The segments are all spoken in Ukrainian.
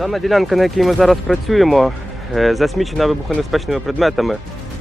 Дана ділянка, на якій ми зараз працюємо, е, засмічена вибухонебезпечними предметами,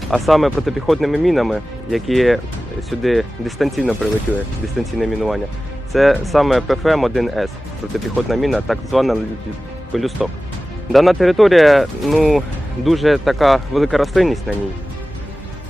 а саме протипіхотними мінами, які сюди дистанційно прилетіли, дистанційне мінування. Це саме ПФМ-1С, протипіхотна міна, так звана пелюсток. Дана територія ну, дуже така велика рослинність на ній.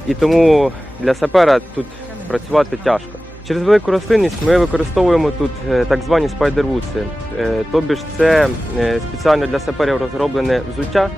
І тому для сапера тут працювати тяжко. Через велику рослинність ми використовуємо тут е, так звані спайдервудси. Е, Тобі ж це е, спеціально для саперів розроблене взуття,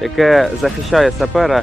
яке захищає сапера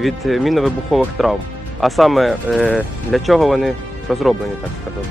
від міновибухових травм. А саме для чого вони розроблені, так сказати.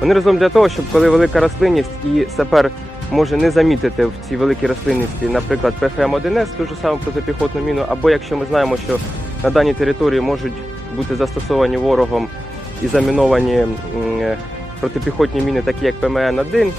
Вони розроблені для того, щоб коли велика рослинність і сапер може не замітити в цій великій рослинності, наприклад, ПФМ-1С, ту ж саму протипіхотну міну, або якщо ми знаємо, що на даній території можуть бути застосовані ворогом і заміновані е, протипіхотні міни, такі як ПМН-1,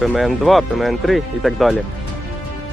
ПМН-2, ПМН-3 і так далі.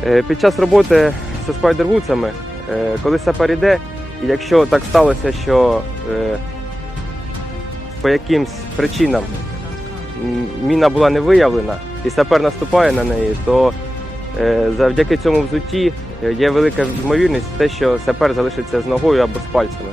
Е, Під час роботи зі спайдервудсами, е, коли сапер іде, і якщо так сталося, що по якимсь причинам міна була не виявлена і сапер наступає на неї, то завдяки цьому взутті є велика ймовірність те, що сапер залишиться з ногою або з пальцями.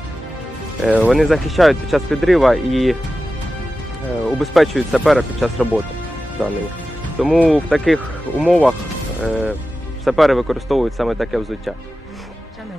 Е, Вони захищають під час підрива і е, убезпечують сапера під час роботи даної. Тому в таких умовах е, сапери використовують саме таке взуття.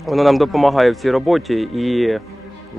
Воно нам допомагає в цій роботі і,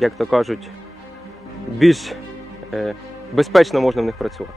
як то кажуть, більш безпечно можна в них працювати.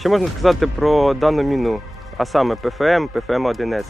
Що можна сказати про дану міну, а саме ПФМ, ПФМ-1С,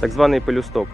так званий пелюсток.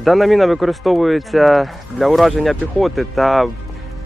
Дана міна використовується для ураження піхоти та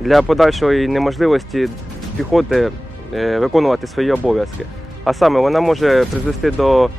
для подальшої неможливості піхоти е, виконувати свої обов'язки. А саме вона може призвести до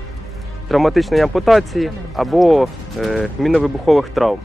травматичної ампутації або е, міновибухових травм.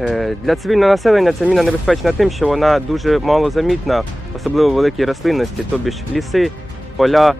Е, Для цивільного населення ця міна небезпечна тим, що вона дуже малозамітна, особливо в великій рослинності, тобі ж ліси, поля,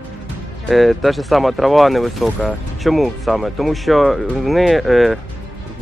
та ж сама трава невисока. Чому саме? Тому що вони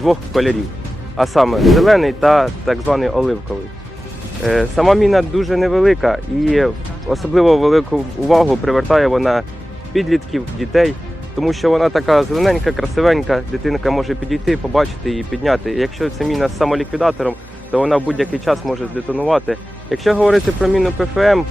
двох кольорів, а саме зелений та так званий оливковий. Е, Сама міна дуже невелика і особливо велику увагу привертає вона підлітків, дітей, тому що вона така зелененька, красивенька, дитинка може підійти, побачити і підняти. Якщо це міна з самоліквідатором, то вона в будь-який час може здетонувати. Якщо говорити про міну ПФМ,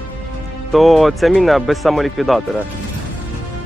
то ця міна без самоліквідатора.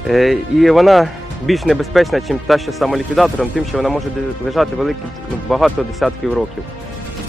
Е, І вона більш небезпечна, ніж та, що самоліквідатором, тим, що вона може лежати великі ну, багато десятків років.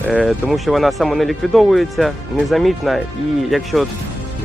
Е, Тому що вона само не ліквідовується, незамітна, і якщо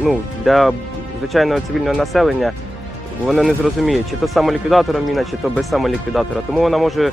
ну, для звичайного цивільного населення воно не зрозуміє, чи то самоліквідатором міна, чи то без самоліквідатора. Тому вона може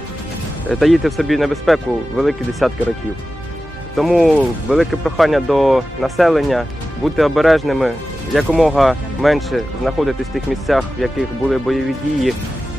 е, таїти в собі небезпеку великі десятки років. Тому велике прохання до населення бути обережними, якомога менше знаходитись в тих місцях, в яких були бойові дії,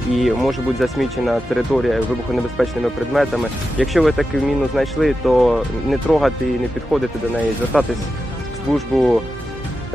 і може бути засмічена територія вибухонебезпечними предметами. Якщо ви таку міну знайшли, то не трогати і не підходити до неї, звертатись в службу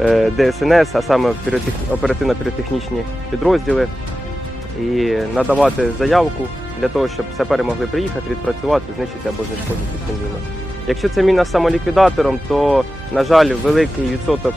е, ДСНС, а саме в оперативно-піротехнічні підрозділи, і надавати заявку для того, щоб сапери могли приїхати, відпрацювати, знищити або знешкодити цю міну. Якщо це міна самоліквідатором, то, на жаль, великий відсоток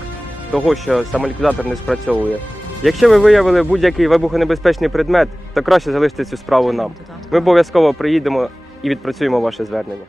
того, що самоліквідатор не спрацьовує. Якщо ви виявили будь-який вибухонебезпечний предмет, то краще залиште цю справу нам. Ми обов'язково приїдемо і відпрацюємо ваше звернення.